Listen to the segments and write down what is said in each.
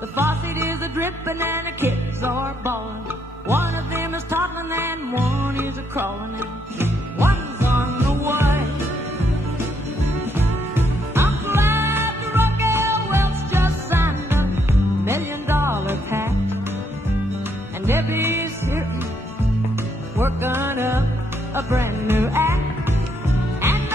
the faucet is a dripping, and the kids are bawling. One of them is toddling, and one is a crawling,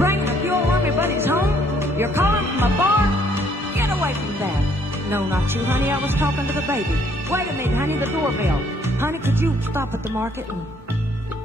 a few old army buddies home? You're calling from a bar? Get away from that. No, not you, honey. I was talking to the baby. Wait a minute, honey, the doorbell. Honey, could you stop at the market and...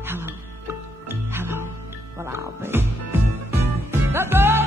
Hello. Hello. Well, I'll be. The girls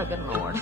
hugging, Lord.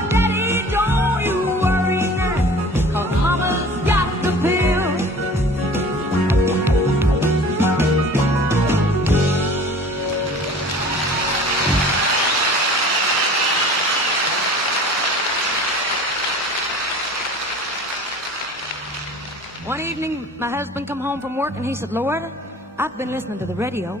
Work and he said, Loretta, I've been listening to the radio,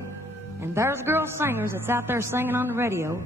and there's girl singers that's out there singing on the radio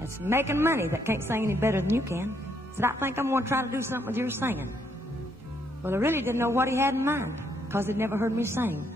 that's making money that can't sing any better than you can. Said, I think I'm going to try to do something with your singing. Well, I really didn't know what he had in mind, because he'd never heard me sing,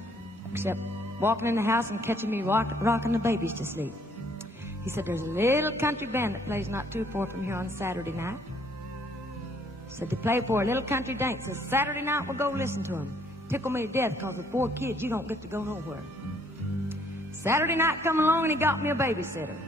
except walking in the house and catching me rock, rocking the babies to sleep. He said, there's a little country band that plays not too far from here on Saturday night. Said they play for a little country dance. Says Saturday night we'll go listen to 'em. Tickle me to death because with four kids you don't get to go nowhere. Saturday night come along and he got me a babysitter.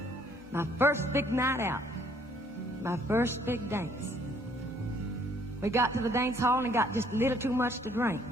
My first big night out. My first big dance. We got to the dance hall and got just a little too much to drink.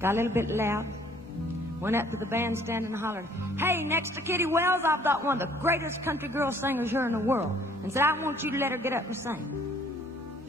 Got a little bit loud. Went up to the bandstand and hollered, Hey, next to Kitty Wells, I've got one of the greatest country girl singers here in the world. And said, I want you to let her get up and sing.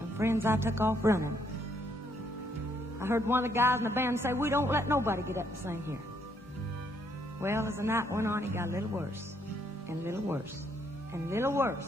And friends, I took off running. I heard one of the guys in the band say, We don't let nobody get up and sing here. Well, as the night went on, it got a little worse, and a little worse, and a little worse.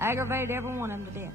Aggravated every one of them to death.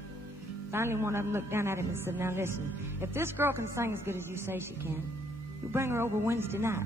Finally, one of them looked down at him and said, Now listen, if this girl can sing as good as you say she can, you bring her over Wednesday night.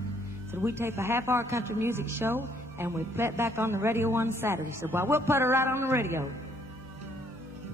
So we tape a half hour country music show and we play it back on the radio on Saturday. So, well, we'll put her right on the radio.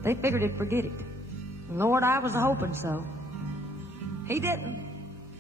They figured he'd forget it. Lord, I was hoping so. He didn't.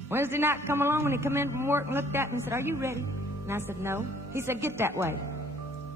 Wednesday night come along when he come in from work and looked at me and said, Are you ready? And I said, No. He said, Get that way.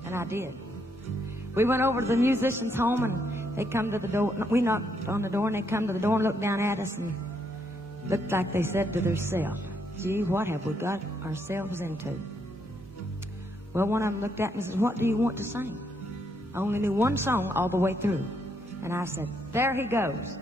And I did. We went over to the musician's home and they come to the door. We knocked on the door and they come to the door and looked down at us and looked like they said to themselves, Gee, what have we got ourselves into? Well, one of them looked at me and said, What do you want to sing? I only knew one song all the way through. And I said, There he goes.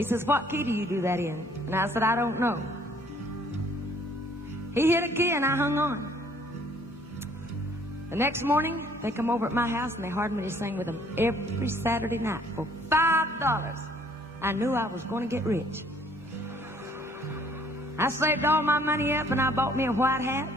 He says, What key do you do that in? And I said, I don't know. He hit a key and I hung on. The next morning, they come over at my house and they hired me to sing with them every Saturday night for five dollars. I knew I was going to get rich. I saved all my money up and I bought me a white hat,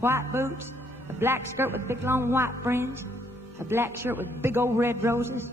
white boots, a black skirt with big long white fringe, a black shirt with big old red roses.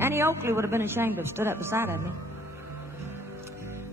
Annie Oakley would have been ashamed to have stood up beside of me.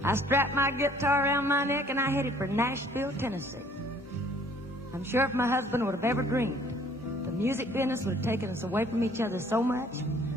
I strapped my guitar around my neck and I headed for Nashville, Tennessee. I'm sure if my husband would have ever dreamed the music business would have taken us away from each other so much,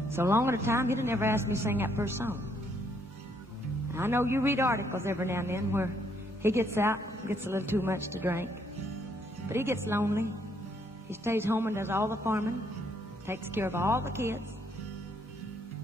so long at a time, he'd have never asked me to sing that first song. I know you read articles every now and then where he gets out, gets a little too much to drink, but he gets lonely. He stays home and does all the farming, takes care of all the kids,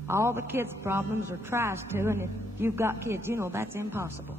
all the kids' problems, or tries to, and if you've got kids, you know that's impossible.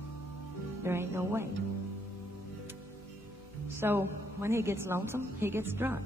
There ain't no way. So when he gets lonesome, he gets drunk.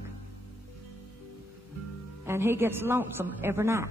And he gets lonesome every night.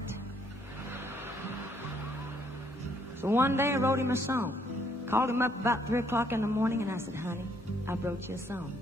So one day I wrote him a song. Called him up about 3 o'clock in the morning and I said, honey, I wrote you a song.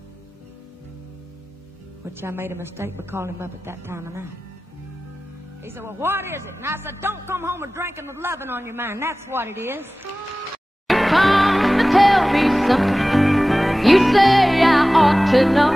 Which I made a mistake by calling him up at that time of night. He said, well, what is it? And I said, don't come home with drinking with loving on your mind. That's what it is. Come to tell me something. You say I ought to know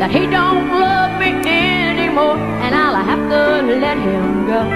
that he don't love me anymore, and I'll have to let him go.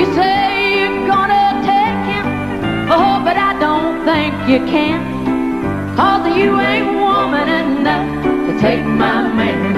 You say you're gonna take him, oh, but I don't think you can, cause you ain't woman enough to take my man.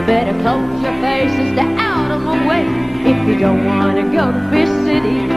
You better close your face and stay out of my way if you don't want to go to Fist City.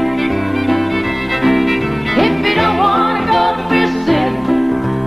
If you don't want to go to Fist City,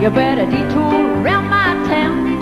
you better detour around my town.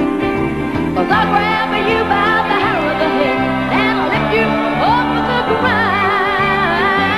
Cause I'll grab you by the hair of the head and I'll lift you of the ground.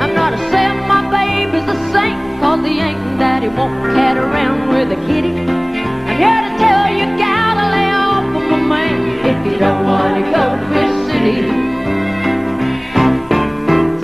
I'm not a saying my baby's a saint, cause he ain't that he won't cat around with a kitty. I'm here to if you don't want to go to Fist City.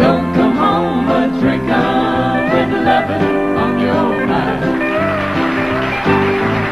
Don't come home a drinking with loving on your mind.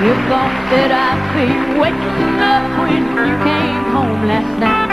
You thought that I'd be waking up when you came home last night.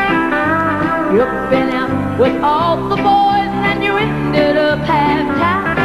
You've been out with all the boys and you ended up half-tied.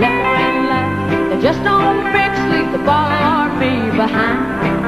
Left and light, they just don't mix, leave the ball or me behind.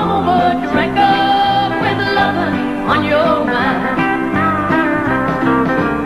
And a drink up with loving on your mind.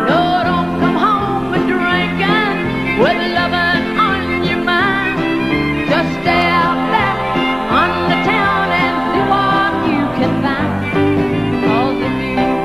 No, don't come home a drinking with loving on your mind. Just stay out there on the town and see what you can find. If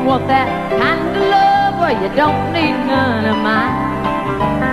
you want that kind of love, well, you don't need none of mine.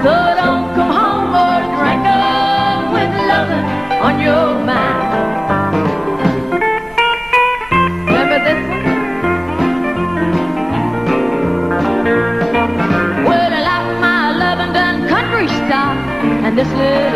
So don't come home or drink up with loving on your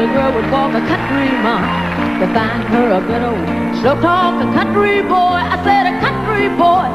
little girl would walk a country mile to find her a good old slow talk, a country boy. I said a country boy.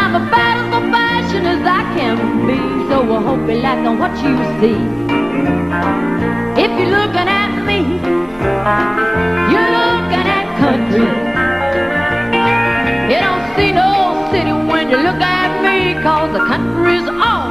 I'm about as old fashioned as I can be, so I hope you like on what you see. If you're looking at me, you're looking at country. You don't see no city when you look at me, cause the country's all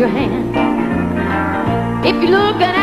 your hand. If you look at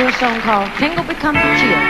do a song called Tingle Becomes a Chill.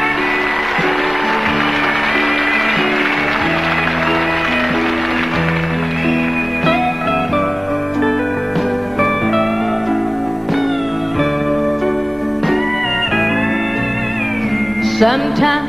Sometime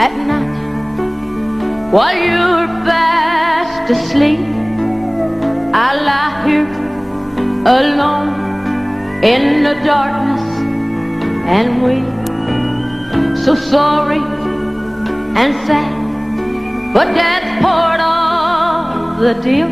at night while you're fast asleep, I lie here alone in the darkness and we So sorry and sad, but that's part of the deal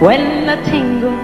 when the tingle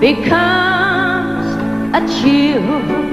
becomes a chill.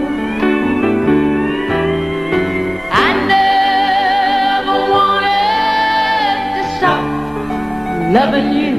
Loving you.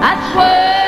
I swear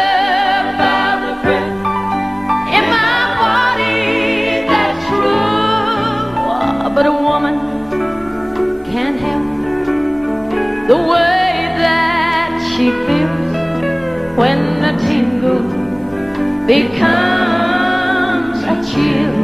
becomes a chill.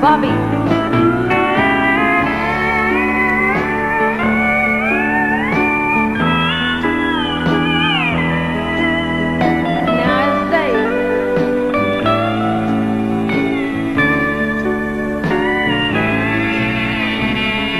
Bobby.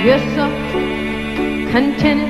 You're so contented,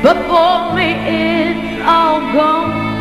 but for me it's all gone.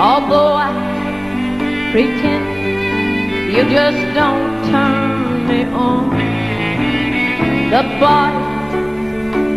Although I pretend you just don't turn me on. The body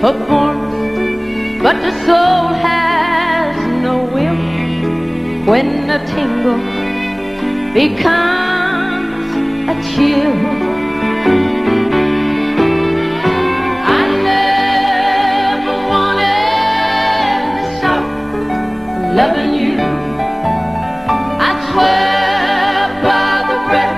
performs, but the soul has no will. When the tingle becomes a chill. Loving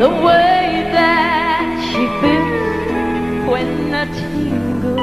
the way that she feels when the tingle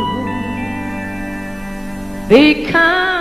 becomes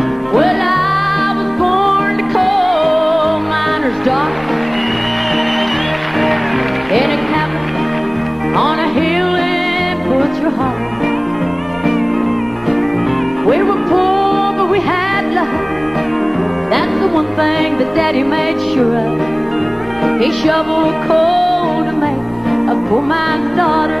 Thing that Daddy made sure of. He shoveled coal to make a poor man's daughter.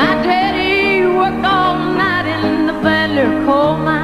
My daddy worked all night in the Butler coal mine.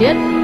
Need.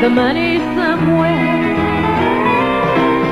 The money somewhere.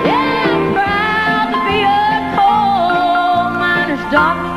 Yeah, I'm proud to be a coal miner's daughter.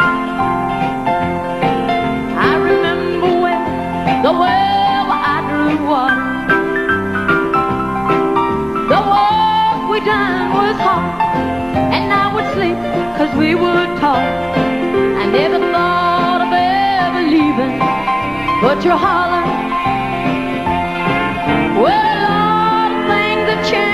I remember when the well I drew water. The work we done was hard, and I would sleep cause we would talk. I never thought of ever leaving, but you're holler Well,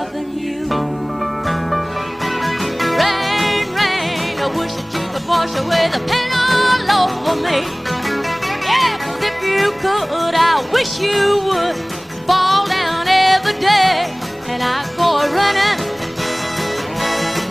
loving you. Rain, rain, I wish that you could wash away the pain all over me. Yeah, 'cause if you could, I wish you would fall down every day and I go running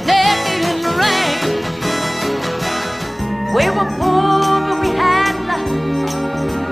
naked in the rain. We were poor, but we had love.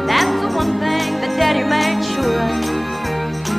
That's the one thing that Daddy made sure.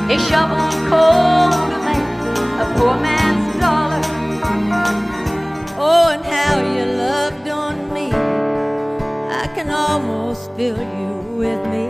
He shoveled coal a poor man's dollar. Oh, and how you loved on me. I can almost feel you with me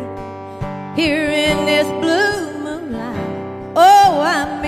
here in this blue moonlight. Oh, I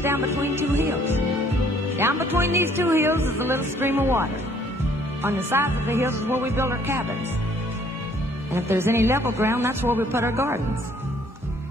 down between two hills. Down between these two hills is a little stream of water. On the sides of the hills is where we build our cabins. And if there's any level ground, that's where we put our gardens.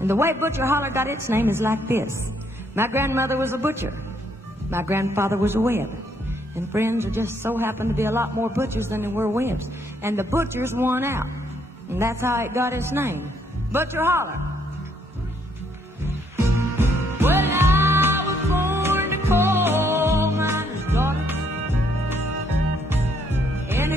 And the way Butcher Holler got its name is like this. My grandmother was a butcher. My grandfather was a Webb. And friends, there just so happened to be a lot more butchers than there were Webbs. And the butchers won out. And that's how it got its name. Butcher Holler.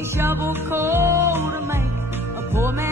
He shovel coal to make a poor man's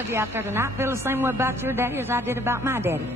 of you out there tonight feel the same way about your daddy as I did about my daddy.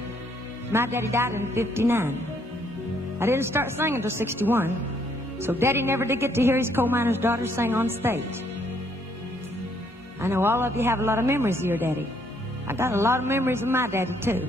My daddy died in 59. I didn't start singing till 61, so daddy never did get to hear his coal miner's daughter sing on stage. I know all of you have a lot of memories of your daddy. I got a lot of memories of my daddy too.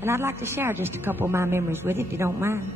And I'd like to share just a couple of my memories with you if you don't mind.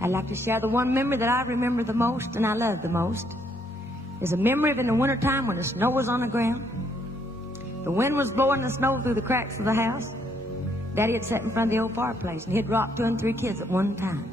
I'd like to share the one memory that I remember the most and I love the most. Is a memory of in the wintertime when the snow was on the ground. The wind was blowing the snow through the cracks of the house. Daddy had sat in front of the old fireplace and he'd rocked two and three kids at one time.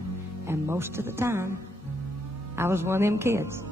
And most of the time, I was one of them kids.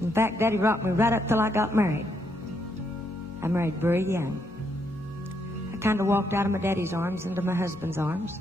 In fact, Daddy rocked me right up till I got married. I married very young. I kind of walked out of my daddy's arms into my husband's arms.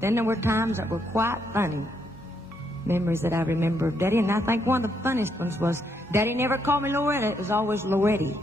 Then there were times that were quite funny. Memories that I remember of Daddy, and I think one of the funniest ones was Daddy never called me Loretta, it was always Loretti.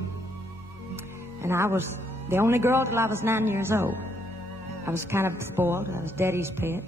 And I was the only girl till I was nine years old. I was kind of spoiled. I was Daddy's pet.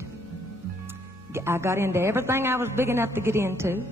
I got into everything I was big enough to get into.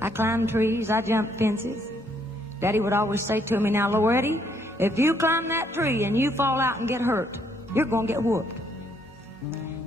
I climbed trees. I jumped fences. Daddy would always say to me, now, Loretti, if you climb that tree and you fall out and get hurt, you're going to get whooped.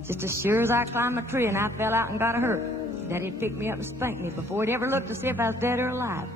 Just as sure as I climbed a tree and I fell out and got hurt, Daddy'd pick me up and spank me before he'd ever looked to see if I was dead or alive.